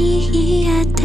に冷えて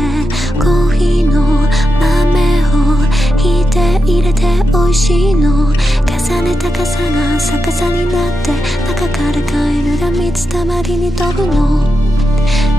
コーヒーの豆をひいて入れて美味しいの。重ねた傘が逆さになって中からカエルが水たまりに飛ぶの。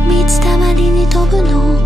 水たまりに飛ぶの。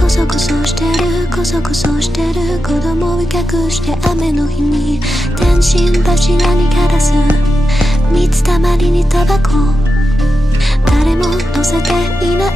こそこそしてるこそこそしてる。子供を威嚇して雨の日に天心柱にガラス水たまりにタバコ誰も乗せていない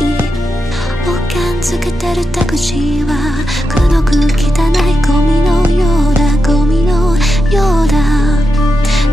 保険つけてるタクシーはくどく汚いゴミのようだゴミのようだ。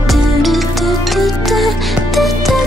トゥルトゥトゥトゥトゥトゥトゥトゥ。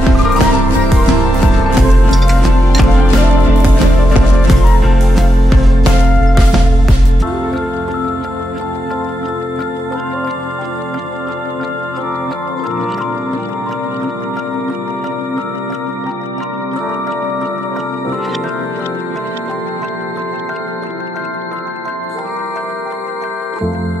う